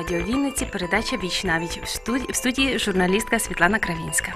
Радіо Вінниці, передача Віч навіть в студії, журналістка Світлана Кравінська.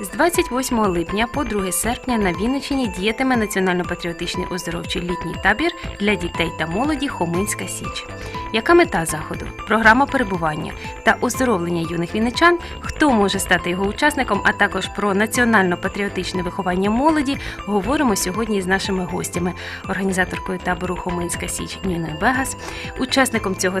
З 28 липня по 2 серпня на Вінниччині діятиме національно-патріотичний оздоровчий літній табір для дітей та молоді Хоминська Січ. Яка мета заходу? Програма перебування та оздоровлення юних вінничан, хто може стати його учасником, а також про національно-патріотичне виховання молоді говоримо сьогодні з нашими гостями, організаторкою табору Хоминська Січ Ніною Бегас, учасником цього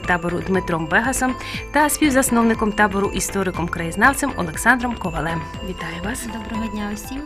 табору Дмитром Бегасом та співзасновником табору істориком-краєзнавцем Олександром Ковалем. Вітаю вас! Доброго дня усім.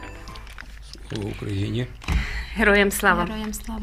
Слава Україні. Героям слава! Героям слава.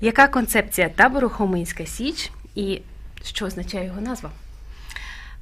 Яка концепція табору Хоминська Січ і що означає його назва?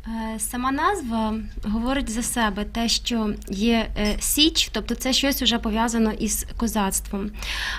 Е, Сама назва говорить за себе те, що є е, січ, тобто це щось вже пов'язано із козацтвом.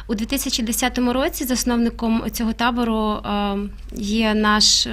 У 2010 році засновником цього табору е, є наш.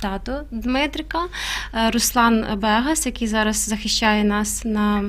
Тато Дмитрика, Руслан Бегас, який зараз захищає нас на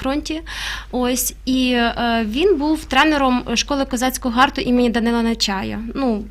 фронті. Ось і він був тренером школи козацького гарту імені Данила Нечая. Ну,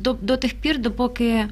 до, до тих пір, допоки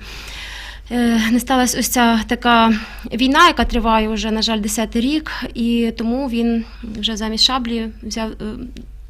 не сталася ось ця така війна, яка триває вже, на жаль, 10-й рік, і тому він вже замість шаблі взяв. е,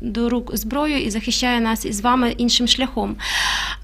До рук зброю і захищає нас із вами іншим шляхом.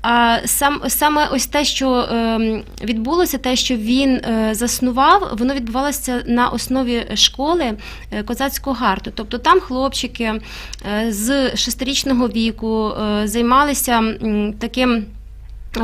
А сам саме ось те, що е, відбулося, те, що він е, заснував, воно відбувалося на основі школи е, козацького гарту. Тобто там хлопчики е, з шестирічного віку е, займалися таким.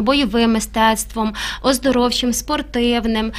Бойовим мистецтвом, оздоровчим, спортивним,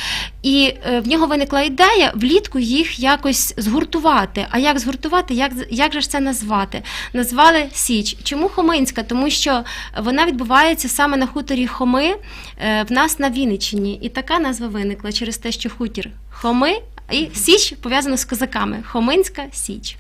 і е, в нього виникла ідея влітку їх якось згуртувати. А як згуртувати, як, як же ж це назвати? Назвали Січ. Чому Хоминська? Тому що вона відбувається саме на хуторі Хоми е, в нас на Вінниччині. І така назва виникла через те, що хутір Хоми і Січ пов'язано з козаками. Хоминська Січ.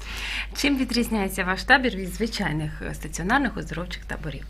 Чим відрізняється ваш табір від звичайних е, стаціонарних оздоровчих таборів?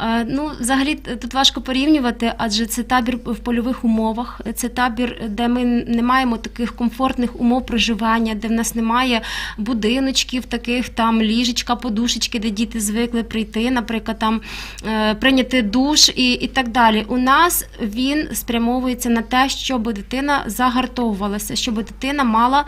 Е, Ну, взагалі тут важко порівнювати, адже це табір в польових умовах. Це табір, де ми не маємо таких комфортних умов проживання, де в нас немає будиночків, таких там ліжечка, подушечки, де діти звикли прийти, наприклад, там е, прийняти душ і, і так далі. У нас він спрямовується на те, щоб дитина загартовувалася, щоб дитина мала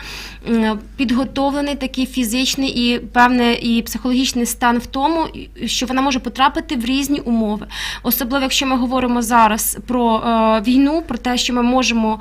підготовлений такий фізичний і певний і психологічний стан в тому, що вона може потрапити в різні умови. Особливо, якщо ми говоримо зараз про е, війну, про те, що ми можемо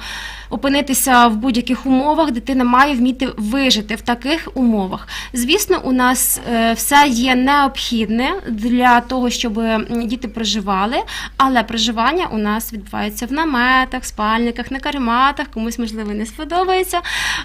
опинитися в будь-яких умовах, дитина має вміти вижити в таких умовах. Звісно, у нас е, все є необхідне для того, щоб діти проживали, але проживання у нас відбувається в наметах, спальниках, на карематах, комусь можливо не сподобається.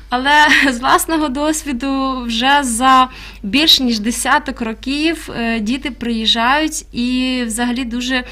Але з власного досвіду вже за більш ніж десяток років е, діти приїжджають і взагалі дуже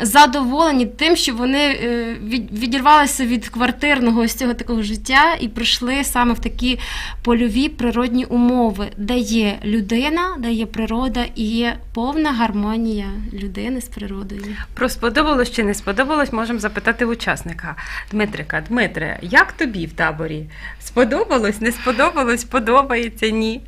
задоволені тим, що вони е, відірвалися від квартирного ось цього такого життя і прийшли саме в такі польові природні умови, де є людина, де є природа і є повна гармонія людини з природою. Про сподобалось чи не сподобалось, можемо запитати учасника Дмитрика. Дмитре, як тобі в таборі? Сподобалось, не сподобалось, подобається, ні?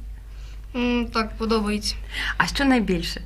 Так, подобається. А що найбільше?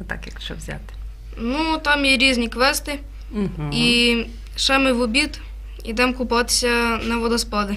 Отак, якщо взяти. Ну, там є різні квести, Угу. і ще ми в обід йдемо купатися на водоспади.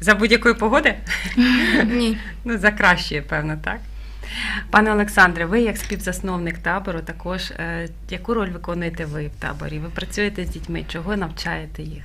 За будь-якої погоди? Ні. Ну, за кращої, певно, так. Пане Олександре, ви як співзасновник табору, також е, яку роль виконуєте ви в таборі? Ви працюєте з дітьми, чого навчаєте їх?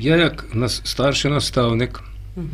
Я, як нас- старший наставник, Угу.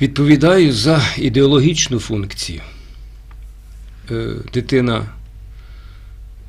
відповідаю за ідеологічну функцію. Е, Дитина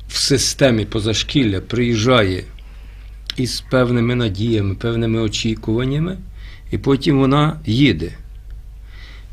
в системі позашкілля приїжджає із певними надіями, певними очікуваннями, і потім вона їде.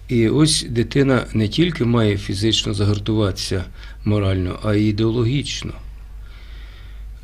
І ось дитина не тільки має фізично загартуватися морально, а й ідеологічно.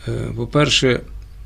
Е, По-перше,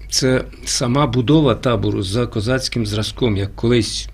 це сама будова табору за козацьким зразком, як колись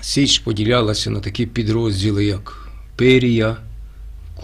Січ поділялася на такі підрозділи, як Пирія,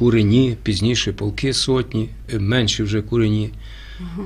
Курені, пізніше полки сотні, е, менші вже курені.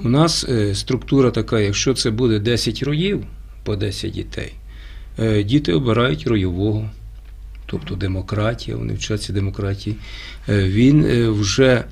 У нас е, структура така, якщо це буде 10 роїв по 10 дітей, е, діти обирають ройового, тобто демократія, вони вчаться демократії. Він вже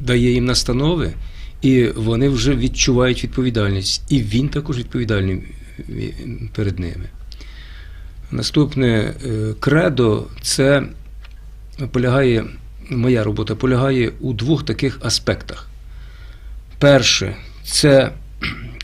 дає їм настанови, і вони вже відчувають відповідальність. І він також відповідальний перед ними. Наступне кредо це полягає, моя робота полягає у двох таких аспектах. Перше, це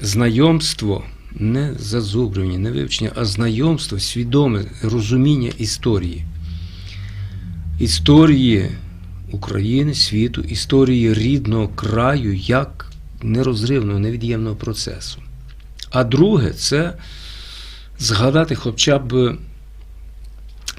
знайомство, не зазубрювання, не вивчення, а знайомство, свідоме розуміння історії. Історії України, світу, історії рідного краю як нерозривного, невід'ємного процесу. А друге, це згадати хоча б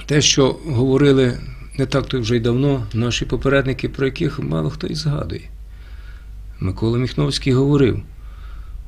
те, що говорили не так то вже й давно наші попередники, про яких мало хто і згадує. Микола Міхновський говорив: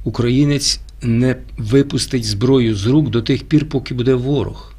українець не випустить зброю з рук до тих пір, поки буде ворог.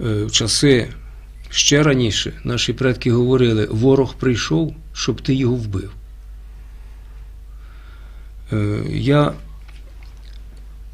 Е, В часи ще раніше наші предки говорили: ворог прийшов, щоб ти його вбив. Е, Я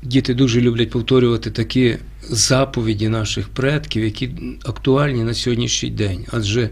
Діти дуже люблять повторювати такі заповіді наших предків, які актуальні на сьогоднішній день. Адже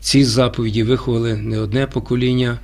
ці заповіді виховали не одне покоління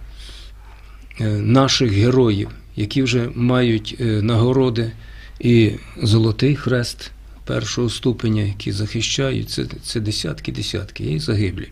е, наших героїв, які вже мають е, нагороди і золотий хрест першого ступеня, які захищають. Це, це десятки, десятки, і загиблі.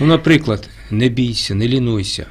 Ну, наприклад, не бійся, не лінуйся,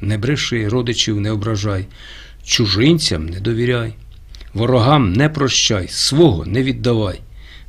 не бреши, родичів не ображай. Чужинцям не довіряй, ворогам не прощай, свого не віддавай,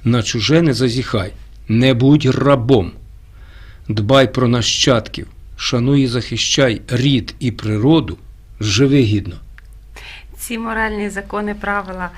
на чуже не зазіхай, не будь рабом. Дбай про нащадків, шануй і захищай рід і природу, живи гідно. Ці моральні закони, правила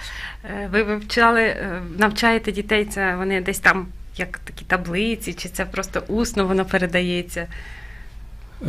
е, ви вивчали, е, навчаєте дітей, це вони десь там як такі таблиці, чи це просто усно воно передається.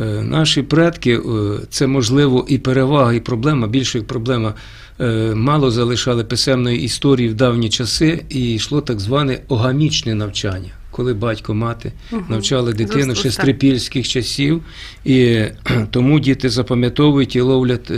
Е, Наші предки, е, це можливо і перевага, і проблема, більше як проблема, е, мало залишали писемної історії в давні часи, і йшло так зване огамічне навчання, коли батько, мати Мгм. навчали дитину ще з трипільських часів, і тому діти запам'ятовують і ловлять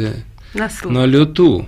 На на льоту.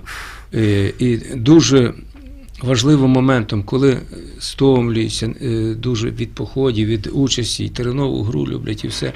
І дуже важливим моментом, коли стомлюються дуже від походів, від участі, і теренову гру люблять і все,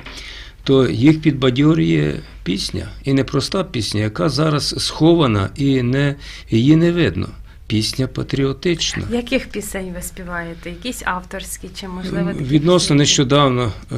то їх підбадьорює пісня. І не проста пісня, яка зараз схована і не, її не видно. Пісня патріотична. Яких пісень ви співаєте? Якісь авторські, чи можливо такі Відносно пісні? нещодавно е,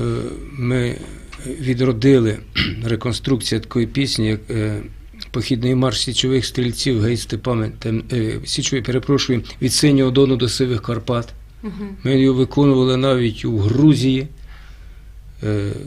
ми відродили реконструкцію такої пісні, як е, Похідний марш січових стрільців Гей Степан Тем, е, Січовий, перепрошую, від Синього Дону до Сивих Карпат. Ми його виконували навіть у Грузії,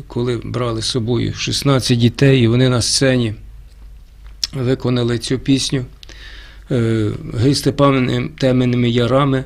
коли брали з собою 16 дітей, і вони на сцені виконали цю пісню. Е, Гей Степан теменними ярами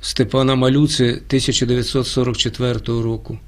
Степана Малюци 1944 року.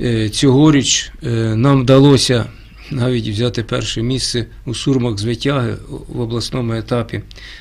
Е, Цьогоріч е, нам вдалося навіть взяти перше місце у Сурмах з витяги в обласному етапі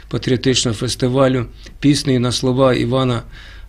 патріотичного фестивалю піснею на слова Івана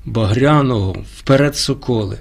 Багряного Вперед соколи.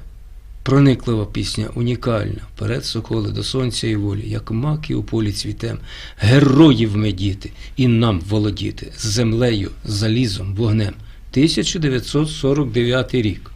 Прониклива пісня, унікальна. Вперед соколи до сонця і волі, як маки у полі цвітем. Героїв ми діти, і нам володіти з землею, залізом, вогнем. 1949 рік.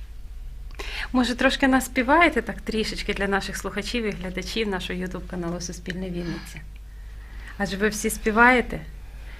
Може, трошки нас співаєте так трішечки для наших слухачів і глядачів нашого Ютуб каналу Суспільне Вінниця? Адже ви всі співаєте?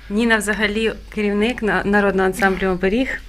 Ніна взагалі керівник народного ансамблю оберіг.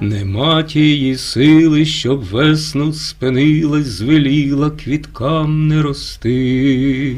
Нема тієї сили, щоб весну спинилась, звеліла квіткам не рости.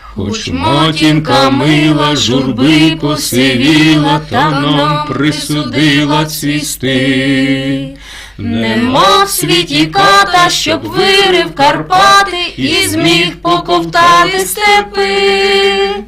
Хоч матінка мила, журби посивіла, та нам присудила цвісти. Нема в світі ката, щоб вирив Карпати і зміг поковтати степи.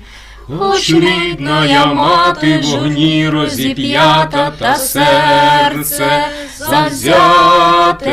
Хоч рідна я мати в огні розіп'ята, та серце завзяте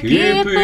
кипить.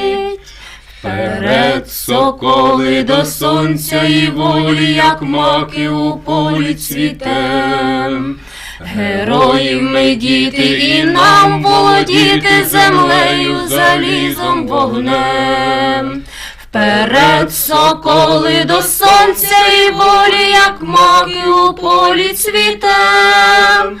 Вперед, соколи до сонця і волі, як маки у полі цвітем. Героїв ми діти, і нам володіти землею, залізом, вогнем. Вперед, соколи до сонця і волі, як маки у полі цвітем.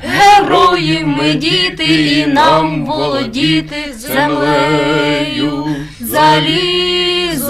Героїв ми ми діти, і нам володіти землею, залізом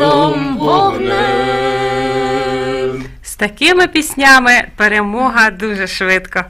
вогнем. З такими піснями перемога дуже швидко.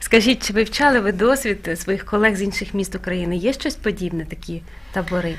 Скажіть, чи вивчали ви досвід своїх колег з інших міст України? Є щось подібне, такі табори?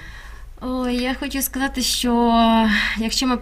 Ой, я хочу сказати, що якщо ми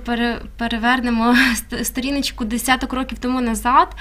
перевернемо сторіночку десяток років тому назад,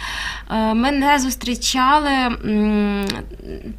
е, ми не зустрічали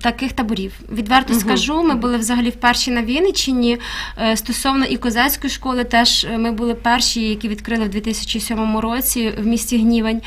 таких таборів. Відверто Мгм. скажу, ми були взагалі вперші на Вінниччині. Е, Стосовно і козацької школи, теж е, ми були перші, які відкрили в 2007 році в місті Гнівань.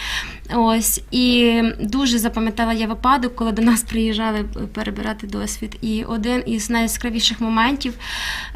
Ось і дуже запам'ятала я випадок, коли до нас приїжджали перебирати досвід. І один із найяскравіших моментів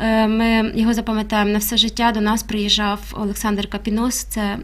е, його запам'ятаємо на все життя. До нас приїжджав Олександр Капінос, це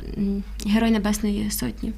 герой Небесної Сотні.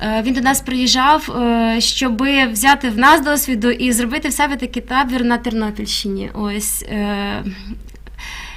Е, Він до нас приїжджав, е, щоб взяти в нас досвіду і зробити в себе такий табір на Тернопільщині. Ось.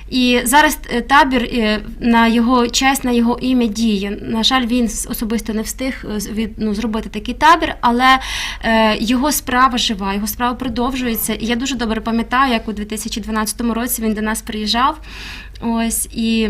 І зараз е, табір е, на його честь, на його ім'я діє. На жаль, він особисто не встиг е, ну, зробити такий табір, але його справа жива, його справа продовжується. І я дуже добре пам'ятаю, як у 2012 році він до нас приїжджав. Ось і.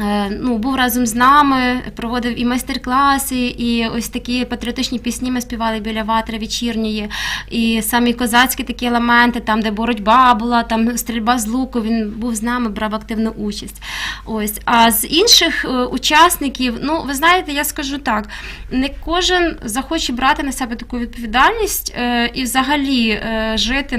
Е, Ну, був разом з нами, проводив і майстер-класи, і ось такі патріотичні пісні ми співали біля ватри вечірньої, і самі козацькі такі елементи, там, де боротьба була, там стрільба з луку, він був з нами, брав активну участь. Ось. А з інших е, учасників, ну, ви знаєте, я скажу так: не кожен захоче брати на себе таку відповідальність е, і взагалі жити,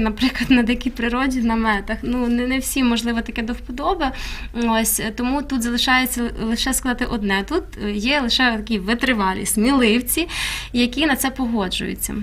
наприклад, на дикій природі наметах. Ну, не, всім, можливо, таке до вподоби. Ось, тому тут залишається лише сказати одне: тут е, є лише такі витривалі сміливці, які на це погоджуються.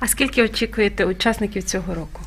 А скільки очікуєте учасників цього року?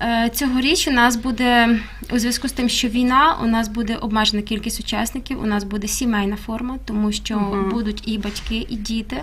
Е, Цьогоріч у нас буде у зв'язку з тим, що війна, у нас буде обмежена кількість учасників, у нас буде сімейна форма, тому що Мгм. будуть і батьки, і діти.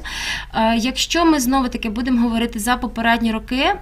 Е, Якщо ми знову таки будемо говорити за попередні роки.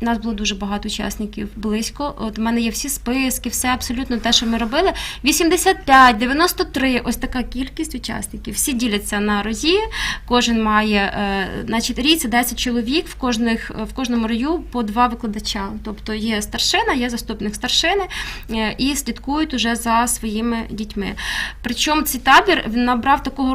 У нас було дуже багато учасників близько. От у мене є всі списки, все абсолютно те, що ми робили. 85, 93, ось така кількість учасників. Всі діляться на рої. Кожен має, е, значить, рій це 10 чоловік, в кожних в кожному рою по два викладача. Тобто є старшина, є заступник старшини е, і слідкують уже за своїми дітьми. Причому цей табір набрав такого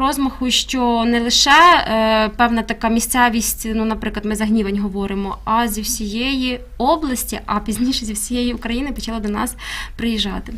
розмаху, що не лише е, певна така місцевість, ну, наприклад, ми за Гнівень говоримо, а зі всієї області, а пізніше зі всієї України почали до нас приїжджати.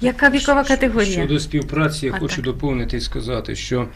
Яка вікова категорія? Щодо співпраці, я А, хочу так. доповнити і сказати, що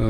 е,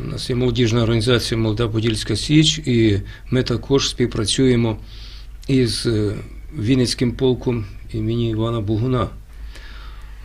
у нас є молодіжна організація Молода Подільська Січ, і ми також співпрацюємо із е, Вінницьким полком імені Івана Бугуна.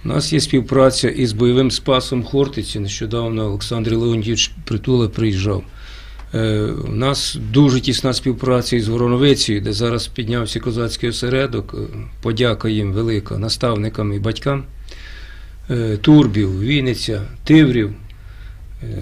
У нас є співпраця із бойовим спасом Хортиці. Нещодавно Олександр Леонтьович Притула приїжджав. Е, У нас дуже тісна співпраця із Вороновицею, де зараз піднявся козацький осередок. Е, Подяка їм велика наставникам і батькам. Е, Турбів, Вінниця, Тиврів.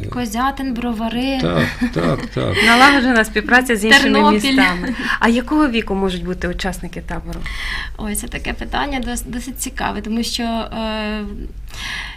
Козятин, бровари. Так, так, так. Налагоджена співпраця з іншими Тернопіль. містами. А якого віку можуть бути учасники табору? Ой, це таке питання досить цікаве, тому що е,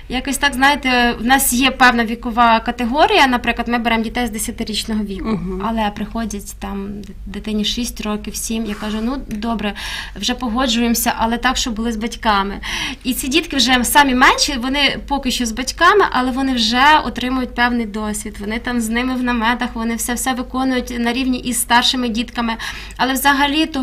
якось так, знаєте, в нас є певна вікова категорія. Наприклад, ми беремо дітей з 10-річного віку, Мгм. але приходять там дитині 6 років, 7. Я кажу, ну добре, вже погоджуємося, але так, щоб були з батьками. І ці дітки вже самі менші, вони поки що з батьками, але вони вже отримують певний досвід. Вони там з ними в наметах, вони все все виконують на рівні із старшими дітками. Але взагалі то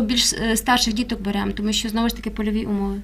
більш е, старших діток беремо, тому що знову ж таки польові умови.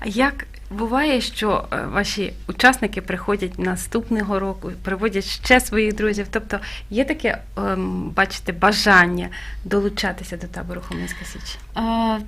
А як буває, що е, ваші учасники приходять наступного року, приводять ще своїх друзів? Тобто є таке, ем, бачите, бажання долучатися до табору Хоминська Січ?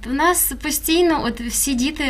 У нас постійно, от всі діти,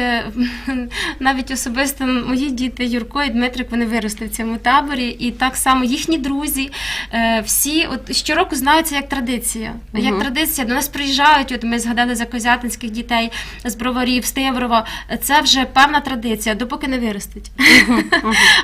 навіть особисто мої діти Юрко і Дмитрик, вони виросли в цьому таборі, і так само їхні друзі, е, всі от щороку знають це як традиція. Як традиція до нас приїжджають. От ми згадали за козятинських дітей з броварів, з Тиврова. Це вже певна традиція, допоки не виростуть.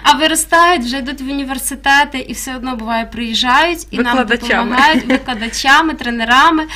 А виростають, вже йдуть в університети і все одно буває, приїжджають і нам допомагають викладачами, тренерами.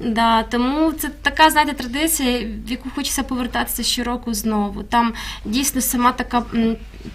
Да, тому це така, знаєте, традиція, в яку хочеться повертатися щороку знову. Там дійсно сама така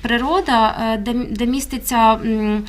природа, е, де, де міститься е,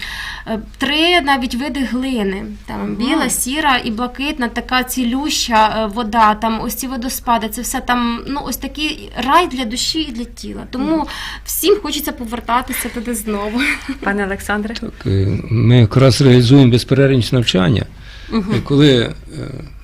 три навіть види глини. Там біла, сіра і блакитна, така цілюща е, вода. Там ось ці водоспади. Це все там, ну ось такий рай для душі і для тіла. Тому всім хочеться повертатися туди знову. Пане Олександре? Так, ми якраз реалізуємо безперервність навчання. І коли е,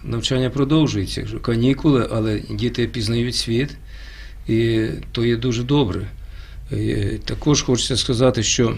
навчання продовжується, канікули, але діти пізнають світ, і то є дуже добре. Е, Також хочеться сказати, що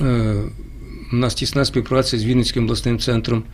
е, у нас тісна співпраця з Вінницьким обласним центром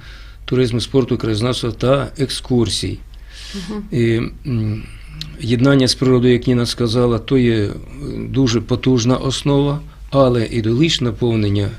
туризму, спорту, краєзнавства та екскурсій. І єднання з природою, як Ніна сказала, то є е, дуже потужна основа, але ідеологічне наповнення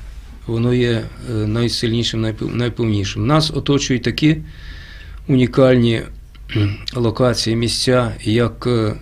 воно є е, найсильнішим, найповнішим. Нас оточують такі унікальні локації, місця, як е,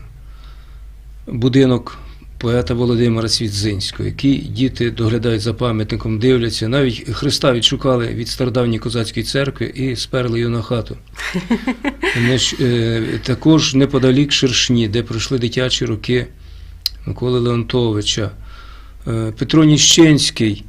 будинок поета Володимира Свідзинського, який діти доглядають за пам'ятником, дивляться. Навіть Христа відшукали від стародавньої козацької церкви і сперли його на хату. Е, також неподалік Шершні, де пройшли дитячі роки Миколи Леонтовича, Петро Ніщенський,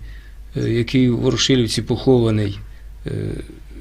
який у Ворошилівці похований, е,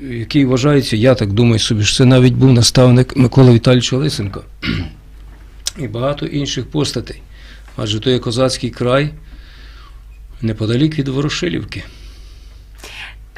який вважається, я так думаю собі, що це навіть був наставник Миколи Віталійовича Лисенка і багато інших постатей. Адже то є козацький край неподалік від Ворошилівки.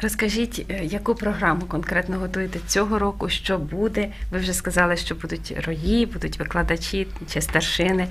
Розкажіть, е, яку програму конкретно готуєте цього року? Що буде? Ви вже сказали, що будуть рої, будуть викладачі чи старшини.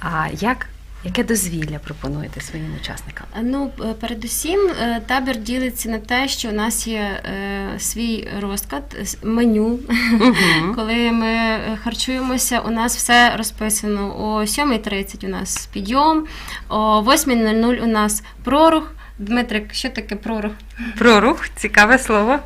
А як, яке дозвілля пропонуєте своїм учасникам? Ну, е, передусім, е, табір ділиться на те, що у нас є е, свій розклад, меню. Коли ми е, харчуємося, у нас все розписано. О 7.30 у нас підйом, о 8.00 у нас прорух. Дмитрик, що таке прорух? Прорух, цікаве слово.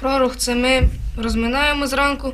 Прорух це ми розминаємо зранку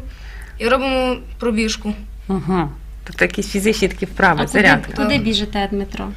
і робимо пробіжку. Угу. Тобто якісь фізичні такі вправи, А куди, зарядка. куди біжите, Дмитро?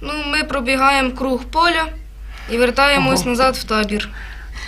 Ну, ми пробігаємо круг поля і вертаємось Ого. назад в табір.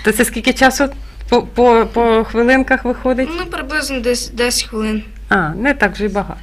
То це скільки часу по, по, по хвилинках виходить? Ну, приблизно десь 10 хвилин. А, не так вже й багато.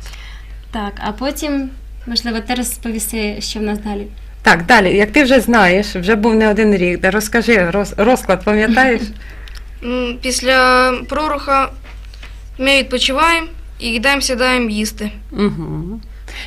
Так, а потім, можливо, ти розповіси, що в нас далі. Так, далі, як ти вже знаєш, вже був не один рік, де розкажи роз- розклад, пам'ятаєш? Ну, Після проруха ми відпочиваємо і йдемо сідаємо їсти. Угу.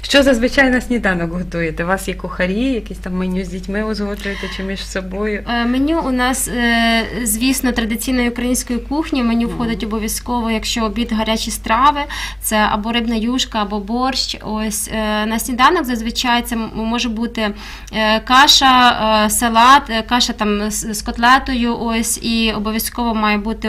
Що зазвичай на сніданок готуєте? У вас є кухарі, якісь там меню з дітьми узгоджуєте чи між собою? Е, Меню у нас, е, звісно, традиційної української кухні. В Меню входить обов'язково, якщо обід гарячі страви, це або рибна юшка, або борщ. Ось е, на сніданок зазвичай це м- може бути е, каша, е, салат, е, каша там з з котлетою. Ось і обов'язково має бути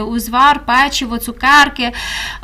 узвар, печиво, цукерки.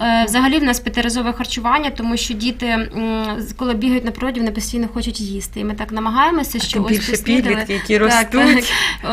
Е, Взагалі в нас п'ятиразове харчування, тому що діти, м, з- коли бігають на природі, вони постійно хочуть їсти. І ми так намагаємося, що Тим ось більше підлітки, які ростуть. так.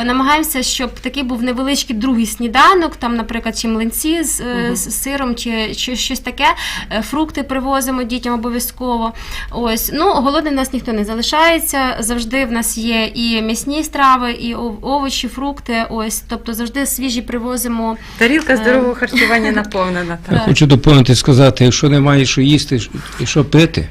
Е, Намагаємося, щоб такий був невеличкий другий сніданок, там, наприклад, чи млинці з, е, з сиром, чи, чи щось таке. Е, Фрукти привозимо дітям обов'язково. Ось, ну, голодним нас ніхто не залишається. Завжди в нас є і м'ясні страви, і овочі, фрукти. Ось, тобто завжди свіжі привозимо. Тарілка здорового харчування наповнена. Я хочу доповнити сказати, якщо немає що їсти і що пити, е,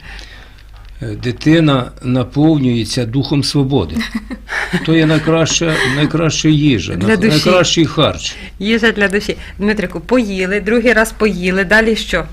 дитина наповнюється духом свободи. То є найкраща, найкраща їжа, Для душі. найкращий харч. Їжа для душі. Дмитрику, поїли, другий раз поїли, далі що?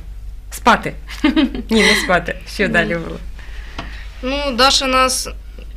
Спати. Ні, не спати. Що далі було? Ну, Даша нас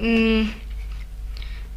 м,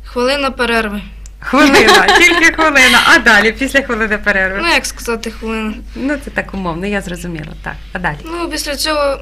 хвилина перерви. Хвилина, тільки хвилина, а далі, після хвилини перерви. Ну, як сказати, хвилина. Ну, це так умовно, я зрозуміла. Так, а далі. Ну, після цього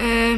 е,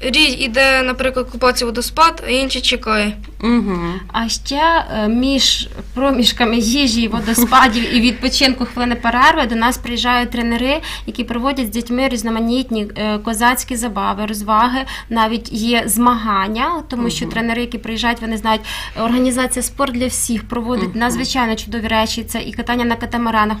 рій іде, наприклад, купатися водоспад, а інший чекає. Угу. А ще е, між проміжками їжі, водоспадів і відпочинку хвилини перерви до нас приїжджають тренери, які проводять з дітьми різноманітні е, козацькі забави, розваги. Навіть є змагання, тому що тренери, які приїжджають, вони знають, організація спорт для всіх проводить надзвичайно чудові речі. Це і катання на катамаранах,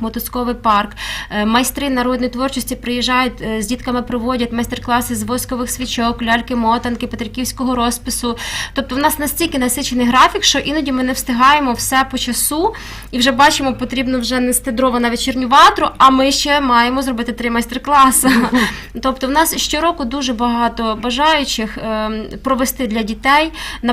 мотузковий парк. Е, Майстри народної творчості приїжджають е, з дітками, проводять майстер-класи з воскових свічок, ляльки-мотанки, Петриківського розпису. Тобто, в нас настільки насичений графік, що іноді ми не встигаємо все по часу, і вже бачимо, потрібно вже нести дрова на вечірню ватру, а ми ще маємо зробити три майстер-класи. Тобто, в нас щороку дуже багато бажаючих ем, провести для дітей на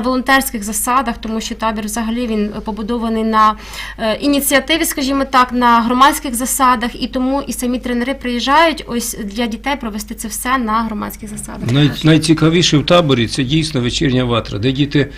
волонтерських засадах, тому що табір взагалі він побудований на е, ініціативі, скажімо так, на громадських засадах, і тому і самі тренери приїжджають ось для дітей провести це все на громадських засадах. Най, теж. Найцікавіше в таборі це дійсно вечірня ватра, де діти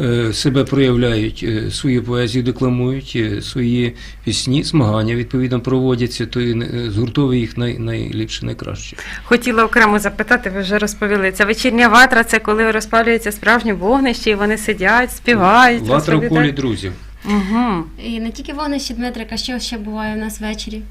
е, себе проявляють, е, свою поезію декламують, е, свої пісні, змагання відповідно проводяться, то і згуртовує їх най, найліпше, найкраще. Хотіла окремо запитати, ви вже розповіли. Ця вечірня ватра це коли розпалюється справжнє вогнище, і вони сидять, співають. Ватра в колі друзів. Угу. І не тільки вогнище Дмитрика, що ще буває у нас ввечері?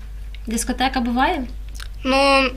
Дискотека буває? Ну,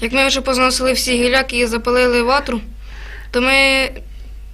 як ми вже позносили всі гіляки і запалили ватру, то ми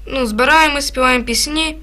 ну, збираємось, співаємо пісні,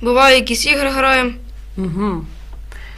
буває якісь ігри граємо. Угу.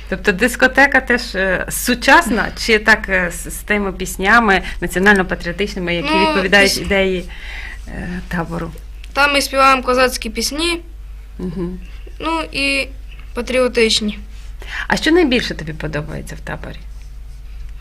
Тобто дискотека теж е, сучасна, чи так е, з, з тими піснями національно-патріотичними, які Ну, відповідають піс- ідеї е, табору? Там ми співаємо козацькі пісні, Угу. ну і патріотичні. А що найбільше тобі подобається в таборі?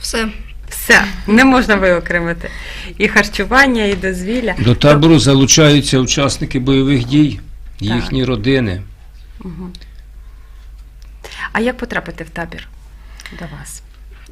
Все. Все, не можна виокремити. І харчування, і дозвілля. До табору залучаються учасники бойових дій, їхні родини. Угу. А як потрапити в табір до вас?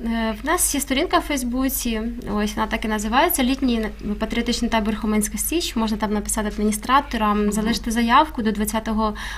Е, В нас є сторінка в Фейсбуці, ось вона так і називається Літній патріотичний табір Хоменська Січ. Можна там написати адміністраторам, залишити заявку. До 20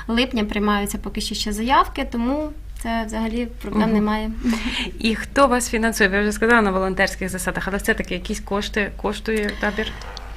липня приймаються поки що ще заявки, тому це взагалі проблем угу. немає. І хто вас фінансує? Ви вже сказали на волонтерських засадах, але все-таки якісь кошти коштує табір?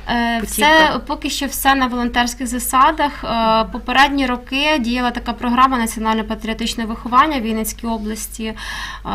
Е. Це поки що все на волонтерських засадах. Е, Попередні роки діяла така програма національно-патріотичне виховання в Вінницькій області.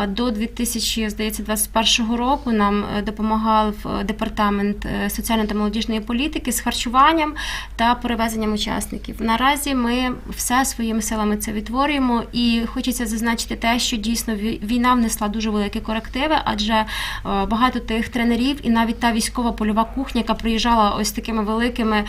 Е, До 2021 року нам допомагав департамент соціальної та молодіжної політики з харчуванням та перевезенням учасників. Наразі ми все своїми силами це відтворюємо, і хочеться зазначити те, що дійсно війна внесла дуже великі корективи, адже багато тих тренерів і навіть та військова польова кухня, яка приїжджала ось такими великими,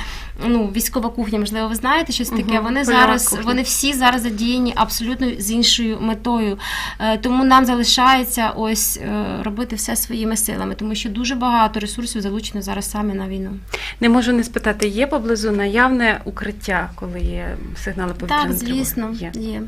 ну військова кухня, можливо, ви знаєте щось таке. Вони зараз кухня. вони всі зараз задіяні абсолютно з іншою метою. Е, Тому нам залишається ось е, робити все своїми силами, тому що дуже багато ресурсів залучено зараз саме на війну. Не можу не спитати, є поблизу наявне укриття, коли є сигнали повітряної Так, звісно, Є. є.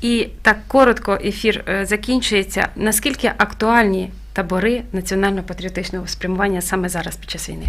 І так коротко ефір е, закінчується. Наскільки актуальні табори національно-патріотичного спрямування саме зараз під час війни?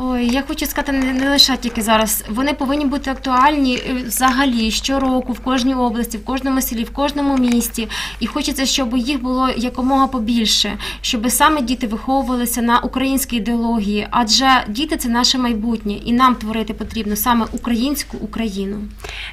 Ой, я хочу сказати, не, лише тільки зараз. Вони повинні бути актуальні е, взагалі щороку, в кожній області, в кожному селі, в кожному місті. І хочеться, щоб їх було якомога побільше, щоб саме діти виховувалися на українській ідеології, адже діти це наше майбутнє, і нам творити потрібно саме українську Україну.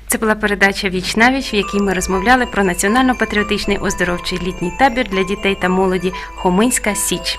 Це була передача Віч на віч, в якій ми розмовляли про національно-патріотичний оздоровчий літній табір для дітей та молоді Хоминська Січ.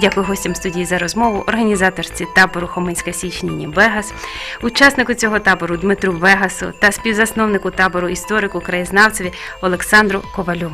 Дякую гостям студії за розмову, організаторці табору Хоминська Січ Ніні Бегас, учаснику цього табору Дмитру Вегасу та співзасновнику табору історику краєзнавцеві Олександру Ковалю.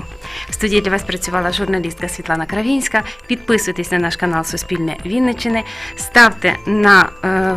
В студії для вас працювала журналістка Світлана Кравінська. Підписуйтесь на наш канал Суспільне Вінничини, ставте на е,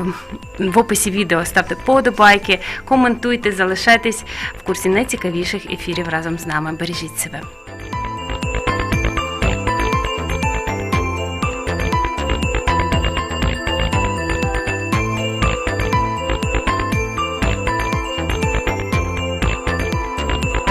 в описі відео, ставте подобайки, коментуйте, залишайтесь в курсі найцікавіших ефірів разом з нами. Бережіть себе.